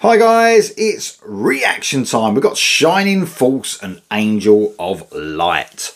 Hi guys, it's reaction time. We've got Shining Force and Angel of Light.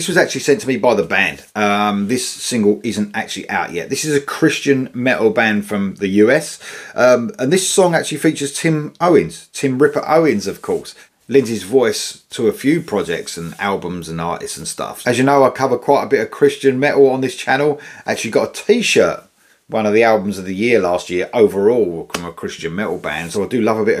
This was actually sent to me by the band. Um, this single isn't actually out yet. This is a Christian metal band from the US. Um, and this song actually features Tim Owens, Tim Ripper Owens, of course. Lends his voice to a few projects and albums and artists and stuff. As you know, I cover quite a bit of Christian metal on this channel. Actually got a t-shirt one of the albums of the year last year overall from a Christian metal band. So I do love a bit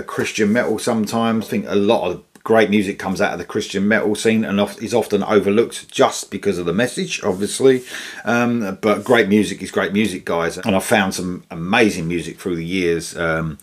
of Christian metal sometimes. I think a lot of great music comes out of the Christian metal scene and is often overlooked just because of the message, obviously. Um, but great music is great music, guys. And I've found some amazing music through the years um,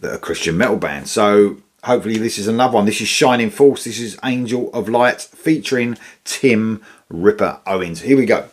that are Christian metal bands. So hopefully this is another one. This is Shining Force. This is Angel of Light featuring Tim Ripper Owens. Here we go.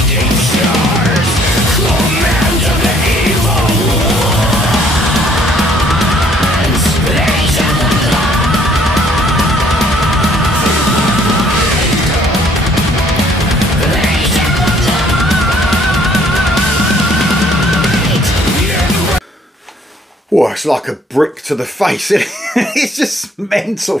Well, it's like a brick to the face. it's just mental.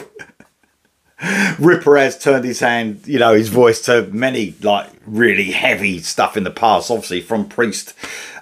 Ripper has turned his hand, you know, his voice to many like really heavy stuff in the past, obviously from Priest,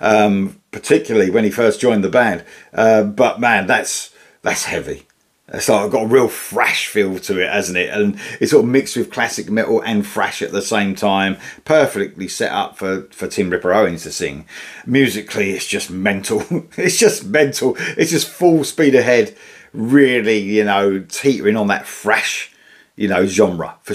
um, particularly when he first joined the band. Uh, but man, that's that's heavy. It's got a real thrash feel to it, hasn't it? And it's sort of mixed with classic metal and thrash at the same time. Perfectly set up for, for Tim Ripper Owens to sing. Musically, it's just mental. it's just mental. It's just full speed ahead. Really, you know, teetering on that thrash, you know, genre for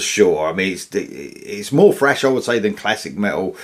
sure. I mean, it's it's more thrash, I would say, than classic metal.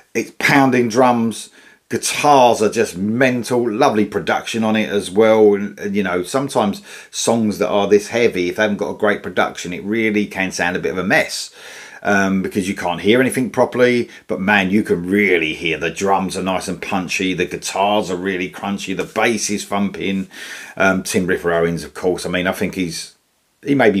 It's pounding drums guitars are just mental lovely production on it as well and, you know sometimes songs that are this heavy if they haven't got a great production it really can sound a bit of a mess um, because you can't hear anything properly. But man you can really hear the drums are nice and punchy the guitars are really crunchy the bass is thumping. Um, tim ripper owens of course i mean i think he's he may be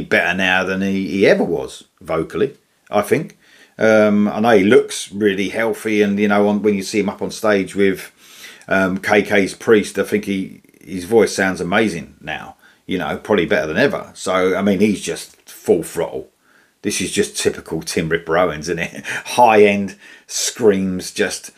better now than he, he ever was vocally i think um, I know he looks really healthy, and you know, on, when you see him up on stage with um, KK's Priest, I think he his voice sounds amazing now. You know, probably better than ever. So I mean, he's just full throttle. This is just typical Tim Ripper Owens, isn't it? High end screams, just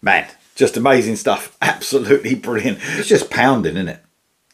man, just amazing stuff. Absolutely brilliant. It's just pounding, isn't it?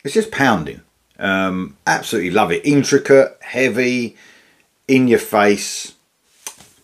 It's just pounding. Um, absolutely love it. Intricate, heavy, in your face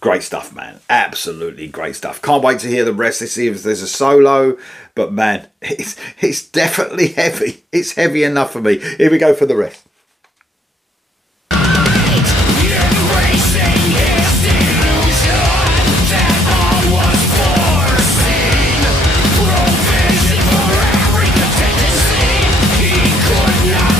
great stuff, man. Absolutely great stuff. Can't wait to hear the rest. To see if there's a solo, but man, it's it's definitely heavy. It's heavy enough for me. Here we go for the rest.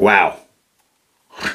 Wow.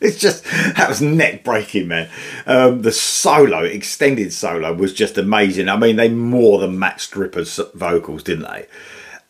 it's just that was neck breaking, man. Um, the solo, extended solo, was just amazing. I mean, they more than matched Ripper's vocals, didn't they?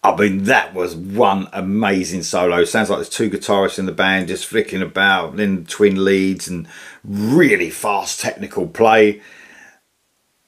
I mean, that was one amazing solo. Sounds like there's two guitarists in the band just flicking about, then twin leads and really fast technical play.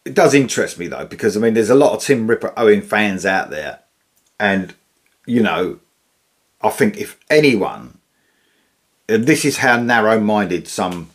It does interest me though, because I mean, there's a lot of Tim Ripper Owen fans out there, and you know, I think if anyone, this is how narrow-minded some,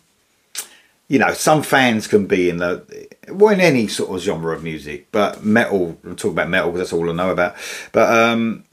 you know, some fans can be in the, well, in any sort of genre of music, but metal, I'm talking about metal because that's all I know about, but, um,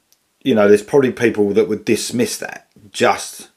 you know, there's probably people that would dismiss that just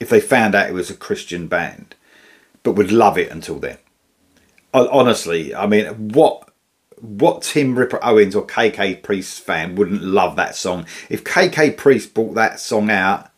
if they found out it was a Christian band, but would love it until then. Honestly, I mean, what what Tim Ripper Owens or KK Priest fan wouldn't love that song? If KK Priest brought that song out,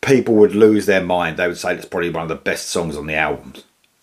people would lose their mind. They would say it's probably one of the best songs on the album.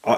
I,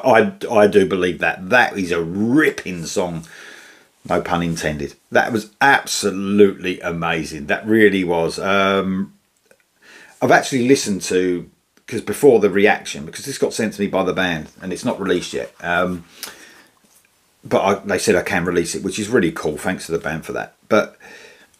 I, I do believe that. That is a ripping song. No pun intended. That was absolutely amazing. That really was. Um, I've actually listened to because before the reaction, because this got sent to me by the band and it's not released yet. Um, but I, they said I can release it, which is really cool. Thanks to the band for that. But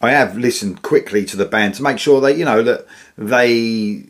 I have listened quickly to the band to make sure that you know that they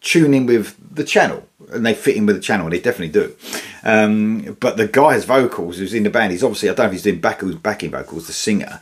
tune in with the channel and they fit in with the channel, and they definitely do. Um, but the guy's vocals, who's in the band, he's obviously I don't know if he's doing back, backing vocals. The singer,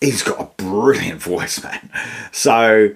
he's got a brilliant voice, man. So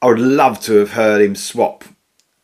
I would love to have heard him swap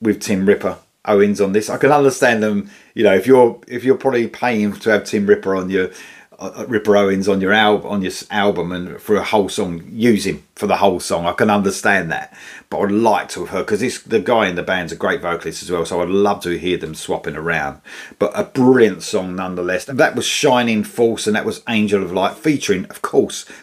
with Tim Ripper Owens on this. I can understand them. You know, if you're if you're probably paying to have Tim Ripper on your uh, uh Ripper Owens on your album on your album and for a whole song, use him for the whole song. I can understand that, but I'd like to have heard because this the guy in the band's a great vocalist as well. So I'd love to hear them swapping around. But a brilliant song nonetheless. And that was Shining Force, and that was Angel of Light featuring, of course,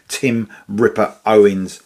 Tim Ripper Owens.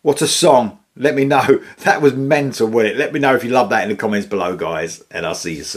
What a song! Let me know. That was mental, wasn't it? Let me know if you love that in the comments below, guys. And I'll see you soon.